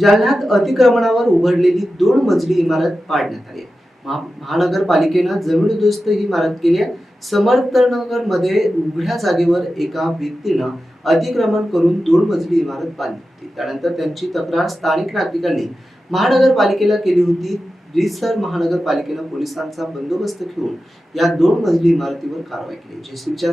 जालन्यात अतिक्रमणावर उभारलेली दोन मजली इमारत पाडण्यात आली आहे. महा- महानगरपालिकेनं जमीनदोस्त ही इमारत केली आहे. समर्थनगरमध्ये उघड्या जागेवर एका व्यक्तीनं अतिक्रमण करून दोन मजली इमारत बांधली होती. त्यानंतर त्यांची तक्रार स्थानिक नागरिकांनी महानगरपालिकेला केली होती. रिसर महानगरपालिकेनं पोलिसांचा बंदोबस्त घेऊन या दोन मजली इमारतीवर कारवाई केली. जेसीबीच्या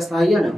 सहाय्यानं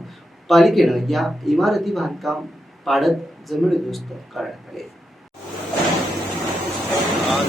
पालिकेनं या इमारती बांधकाम पाडत जमीनदोस्त करण्यात आले. आज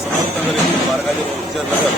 समर्थनगर येथील बारगाजी रोडच्या नगर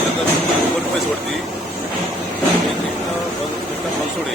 नगर ओव्हरपेसवरती कृष्ण बनसोडे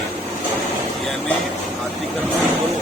यांनी अतिक्रमण करून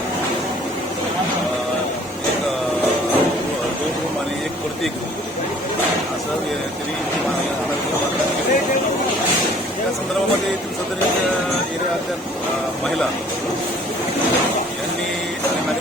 एक दोन रूम आणि एक वरती असं हे त्यांनी बांधकाम त्या संदर्भामध्ये येथील सदर एरियातल्या महिला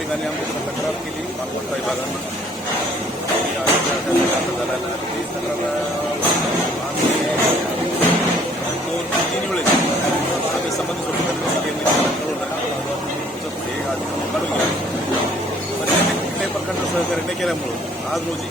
नागरिकांनी आमच्याकडे तक्रार केली मालमत्ता विभागानं. आहे. ती तक्रार आम्ही दोन तीन वेळेस आम्ही संबंधित आज काढून घ्या पण त्यांनी कुठल्याही प्रकारचं सहकार्य न केल्यामुळं आज रोजी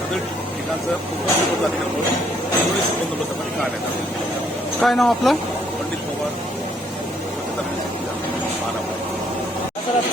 सदर ठिकाणचं पूर्ण असल्यामुळं पोलीस बंदोबस्त काढण्यात आले. काय नाव आपलं? पंडित पवार.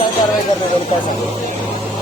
महानगर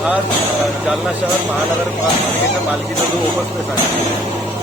आज अ, जालना शहर महानगर महापालिकेच्या मालकीचा जो ओपन स्पेस आहे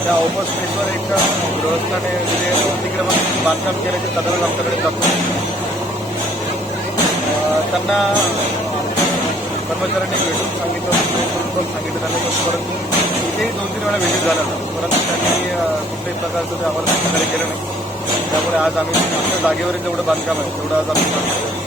त्या ओपन स्पेसवर एक गृहस्थाने जे अतिक्रमण बांधकाम केल्याचे तक्रार आमच्याकडे जातो. त्यांना कर्मचाऱ्यांनी भेटून सांगितलं करून सांगितलं त्यांना परंतु इथेही दोन तीन वेळा व्हिजिट झाला. परंतु त्यांनी कुठल्याही प्रकारचं ते आम्हाला सहकार्य केलं नाही. त्यामुळे आज आम्ही आमच्या जागेवर जेवढं बांधकाम आहे तेवढं आज आम्ही सर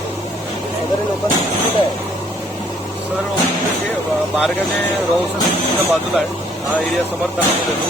जे बारगाचे रोहसनच्या बाजूला आहे. हा एरिया समर्थनामध्ये येतो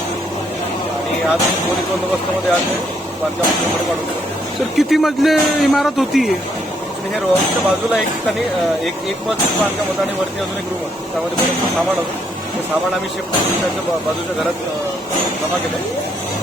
आणि आज पोलीस बंदोबस्तामध्ये आज बांधकाम काढून. सर किती मजले इमारत होती हे? रोहसच्या बाजूला एक ठिकाणी एक एक मजबूत बांधकाम होतं आणि वरती अजून एक रूम होतं. त्यामध्ये बरंचसं सामान होतं. ते सामान आम्ही शिफ्ट करून त्याच्या बाजूच्या घरात जमा केलं.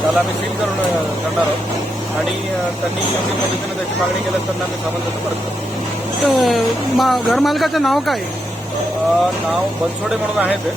त्याला आम्ही सील करून करणार आहोत. आणि त्यांनी योग्य पद्धतीने त्याची मागणी केल्यास त्यांना आम्ही सामान त्याचं परत. करतो घरमालकाचं नाव काय? नाव बनसोडे म्हणून आहे ते.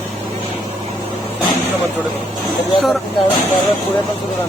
बनसोडे म्हणून.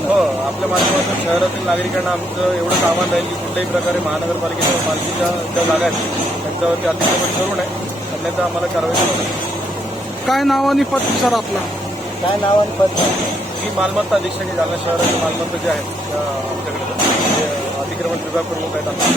हो आपल्या माध्यमातून शहरातील नागरिकांना आमचं एवढंच आव्हान राहील की कुठल्याही प्रकारे महानगरपालिकेच्या मालकीच्या ज्या जागा आहेत त्यांच्यावरती अतिक्रमण करू नये. अन्यथा आम्हाला कारवाई करू नये. काय नाव आणि पद सर आपलं? काय नाव आणि पद? ही मालमत्ता अधीक्षक आहे जालना शहराच्या मालमत्ता आहेत त्या आमच्याकडे. अतिक्रमण विभाग प्रमुख आहेत आमच्या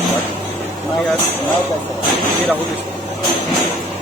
मी राहुल देशमुख.